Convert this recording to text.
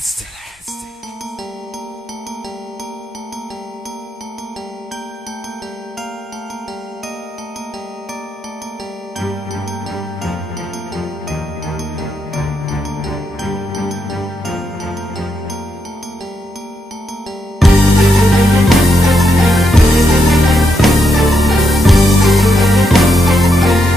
Yesterday.